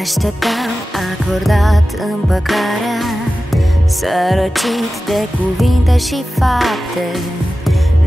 Așteptam acordat împăcarea Sărăcit de cuvinte și fapte.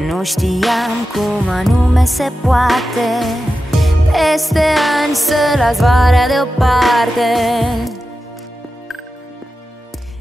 Nu știam cum anume se poate Peste ani să las varea deoparte.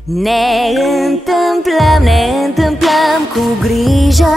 Ne întâmplăm, ne întâmplăm cu grijă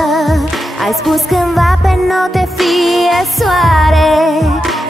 Ai spus cândva pe note fie soare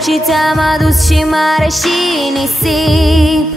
Și ți-am adus și mare și nisip.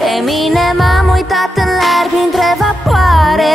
Pe mine m-am uitat în larg printre vapoare.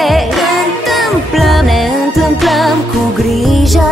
Întâmplăm, ne întâmplăm cu grijă.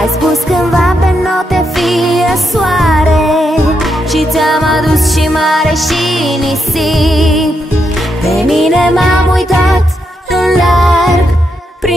Ai spus cândva pe note fie soare Și ți-am adus și mare și nisip. Pe mine m-am uitat în larg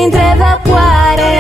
printre vapoare.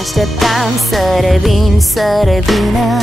Așteptam să revin, să revină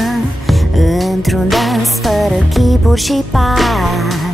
Într-un dans fără chipuri și pași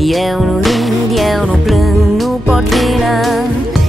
Eu nu râd, eu nu plâng, nu port vină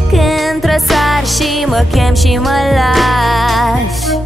Când trăsar și mă chem și mă lași.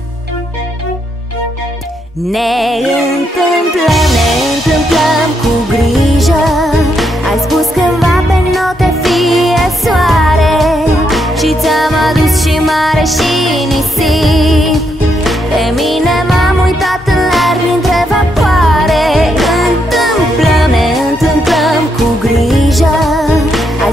Ne întâmplăm, ne întâmplăm cu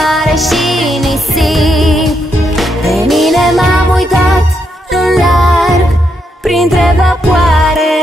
mare și nisip. Pe mine m-am uitat în larg printre vapoare.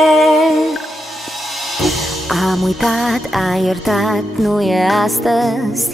Am uitat, a iertat, nu e astăzi.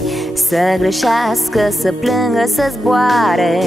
Să greșească, să plângă, să zboare.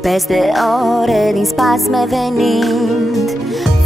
Peste ore din spasme venind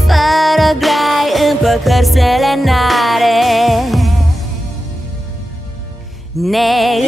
Fără grai, împăcări selenare. Ne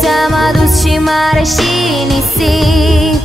ți-am adus și mare și nisip.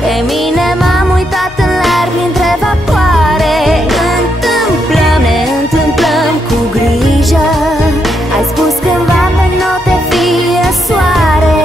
Pe mine m-am uitat în larmi între vapoare. Întâmplăm, ne întâmplăm cu grijă. Ai spus cândva pe note fie soare.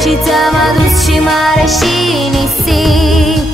Și ți-am adus și mare și nisip.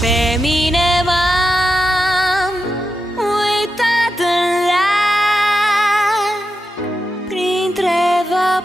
Pe mine m-am uitat în larmi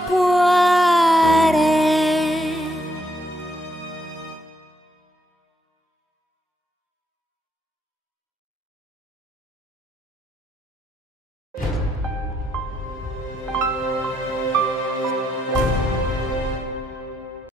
播